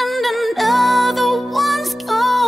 and another one's gone.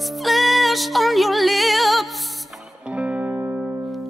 It's flesh on your lips.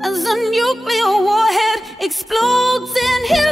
As the nuclear warhead explodes in his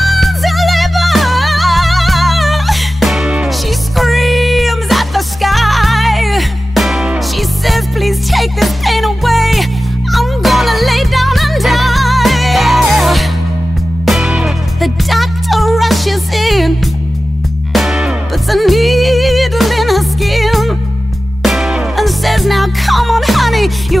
says, Now come on, honey, you